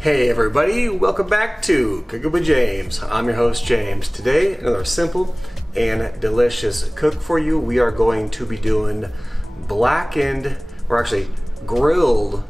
Hey everybody, welcome back to Cooking with James. I'm your host James. Today, another simple and delicious cook for you. We are going to be doing blackened, or actually grilled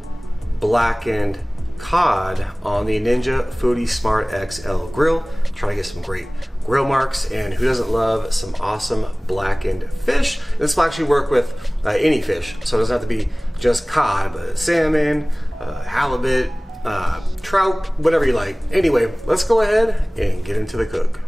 blackened cod on the Ninja Foodi Smart XL grill. Trying to get some great grill marks and who doesn't love some awesome blackened fish? This will actually work with uh, any fish, so it doesn't have to be just cod, but salmon, uh, halibut, uh, trout, whatever you like. Anyway, let's go ahead and get into the cook.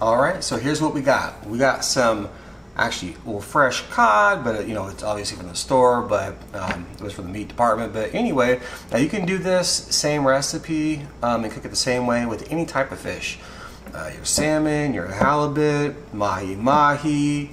All right, so here's what we got. We got some actually well fresh cod, but you know it's obviously from the store, but um, it was from the meat department. But anyway, now you can do this same recipe um, and cook it the same way with any type of fish. Uh, your salmon, your halibut, mahi mahi,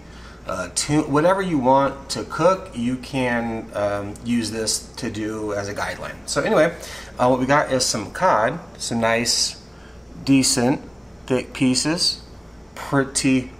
uh, tune, whatever you want to cook, you can um, use this to do as a guideline. So anyway, uh, what we got is some cod, some nice, decent, thick pieces, pretty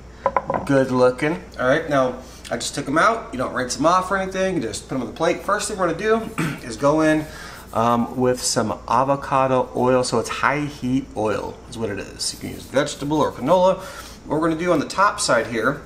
good looking. All right, now I just took them out. You don't rinse them off or anything. You just put them on the plate. First thing we're gonna do is go in um, with some avocado oil. So it's high heat oil is what it is. You can use vegetable or canola. What we're gonna do on the top side here,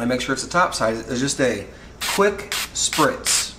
and make sure it's the top side, It's just a quick spritz.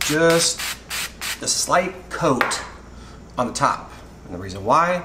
Just a slight coat on the top. And the reason why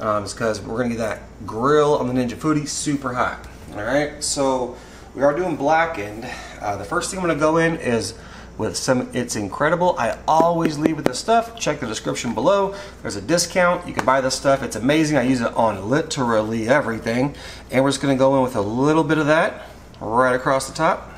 um, is because we're gonna get that grill on the Ninja Foodi super hot. All right, so we are doing blackened. Uh, the first thing I'm gonna go in is with some It's Incredible. I always leave with this stuff. Check the description below. There's a discount. You can buy this stuff. It's amazing. I use it on literally everything. And we're just gonna go in with a little bit of that right across the top.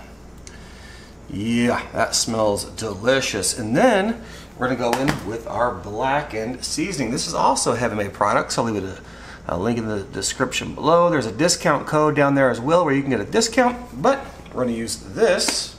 Yeah, that smells delicious. And then we're gonna go in with our blackened seasoning. This is also Heaven Made product, so I'll leave it a, a, link in the description below. There's a discount code down there as well where you can get a discount, but we're gonna use this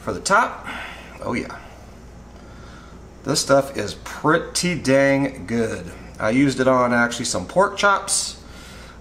for the top. Oh yeah. This stuff is pretty dang good. I used it on actually some pork chops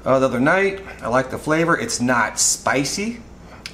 uh, the other night. I like the flavor. It's not spicy.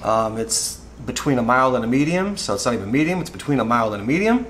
Um, it's between a mild and a medium, so it's not even medium, it's between a mild and a medium.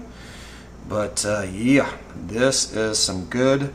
But uh, yeah, this is some good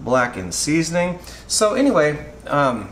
blackened seasoning. So anyway, um,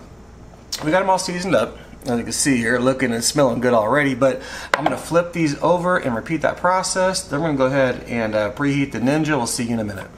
we got them all seasoned up. As you can see here, looking and smelling good already, but I'm gonna flip these over and repeat that process. Then we're gonna go ahead and uh, preheat the Ninja. We'll see you in a minute.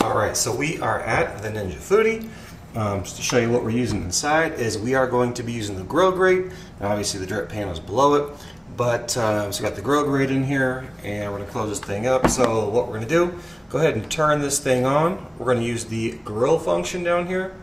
All right, so we are at the Ninja Foodi. Um, just to show you what we're using inside is we are going to be using the grill grate. Now obviously the drip pan is below it, but uh, so we got the grill grate in here and we're going to close this thing up. So what we're going to do, go ahead and turn this thing on. We're going to use the grill function down here.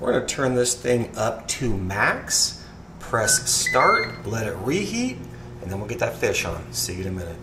We're going to turn this thing up to max, press start, let it reheat, and then we'll get that fish on. See you in a minute.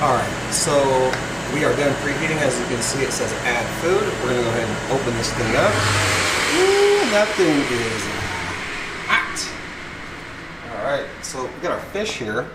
All right, so we are done preheating. As you can see, it says add food. We're gonna go ahead and open this thing up. Ooh, that thing is hot. All right, so we got our fish here.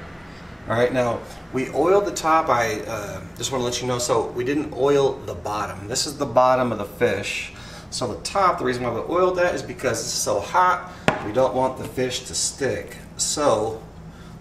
All right, now we oiled the top. I uh, just want to let you know, so we didn't oil the bottom. This is the bottom of the fish. So the top, the reason why we oiled that is because it's so hot, we don't want the fish to stick. So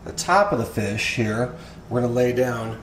the top of the fish here, we're gonna lay down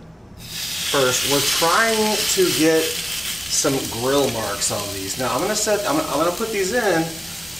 first. We're trying to get some grill marks on these. Now I'm gonna set, I'm, I'm gonna put these in,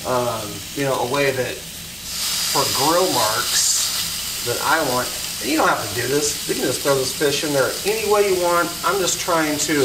um, you know, a way that for grill marks that I want. You don't have to do this. You can just throw this fish in there any way you want. I'm just trying to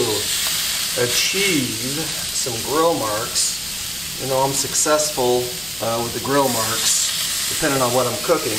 achieve some grill marks. You know, I'm successful uh, with the grill marks, depending on what I'm cooking.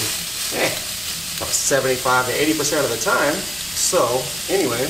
Eh, about 75 to 80% of the time. So anyway,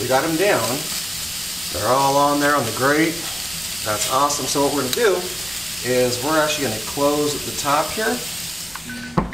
we got them down. They're all on there on the grate. That's awesome. So what we're gonna do is we're actually gonna close the top here.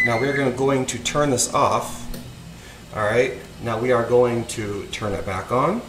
Now we're gonna, going to turn this off. All right, now we are going to turn it back on.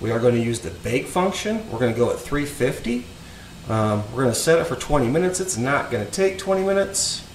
We are going to use the bake function. We're going to go at 350. Um, we're going to set it for 20 minutes. It's not going to take 20 minutes.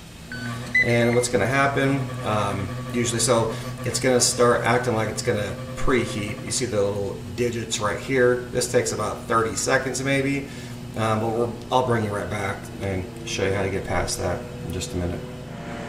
And what's going to happen, um, usually, so it's going to start acting like it's going to preheat. You see the little digits right here. This takes about 30 seconds maybe. Um, but I'll bring you right back and show you how to get past that in just a minute.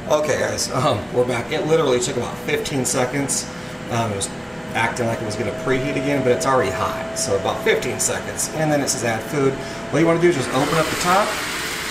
Okay guys, um, we're back. It literally took about 15 seconds. Um, it was acting like it was gonna preheat again, but it's already hot. So about 15 seconds. And then it says add food. What you wanna do is just open up the top.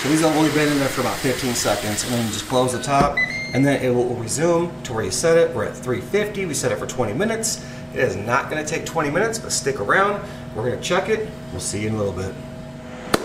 So these have only been in there for about 15 seconds. And then you just close the top and then it will resume to where you set it. We're at 350, we set it for 20 minutes. It is not gonna take 20 minutes, but stick around. We're gonna check it. We'll see you in a little bit.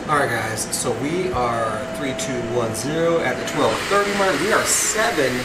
All right, guys, so we are 3210 at the 1230 mark. We are seven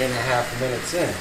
and a half minutes in.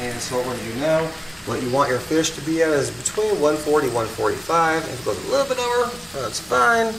And so what we're gonna do now, what you want your fish to be at is between 140, 145. If it goes a little bit over, that's fine.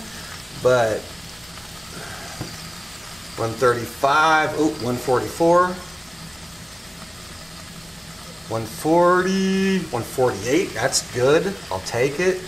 But 135, oh, 144. 140, 148, that's good. I'll take it.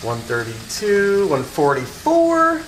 132, 144.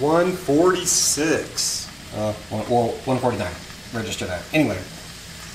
146. Uh, well, 149. Register that. Anyway,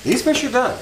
these fish are done.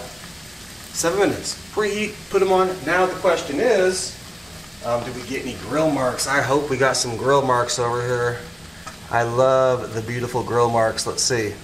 Seven minutes. Preheat, put them on. Now the question is, um, did we get any grill marks? I hope we got some grill marks over here. I love the beautiful grill marks. Let's see.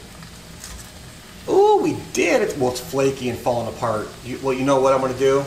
Oh, we did. It's, well, it's flaky and falling apart. You, well, you know what I'm going to do?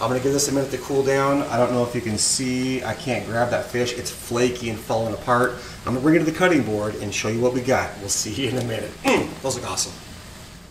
I'm going to give this a minute to cool down. I don't know if you can see. I can't grab that fish. It's flaky and falling apart. I'm going to bring it to the cutting board and show you what we got. We'll see you in a minute. Mm, those look awesome.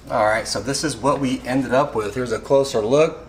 All right, so this is what we ended up with. Here's a closer look.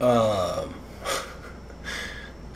Um,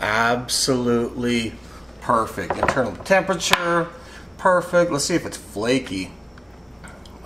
absolutely perfect. Internal temperature, perfect. Let's see if it's flaky.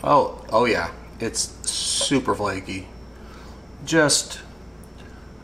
Oh, oh yeah, it's super flaky. Just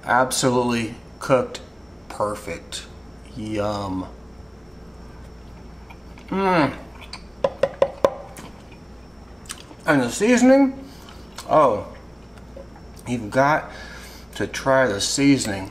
absolutely cooked perfect. Yum. Mmm. And the seasoning, oh, you've got to try the seasoning.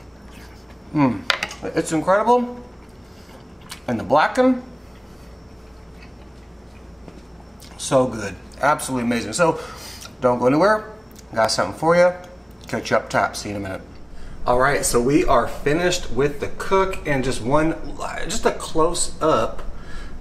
Mmm, it's incredible. And the blacken, so good. Absolutely amazing. So don't go anywhere. Got something for you. Catch you up top. See you in a minute. All right, so we are finished with the cook and just one, just a close up.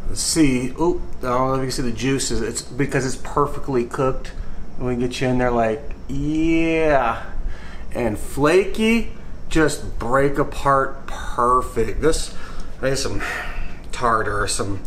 Let's see. Oh, I don't know if you can see the juices. It's because it's perfectly cooked. And we get you in there like, yeah. And flaky, just break apart perfect. This, I need some tartar some,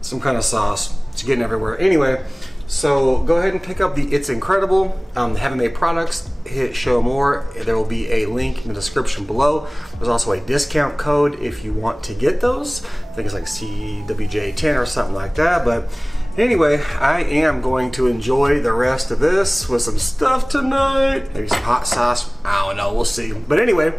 some kind of sauce. It's getting everywhere. Anyway, so go ahead and pick up the It's Incredible um, Heaven Made products. Hit show more. There will be a link in the description below. There's also a discount code if you want to get those. I think it's like CWJ10 or something like that. But anyway, I am going to enjoy the rest of this with some stuff tonight. Maybe some hot sauce. I don't know. We'll see. But anyway,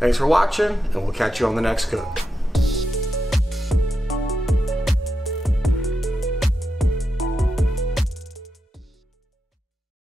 thanks for watching, and we'll catch you on the next cook.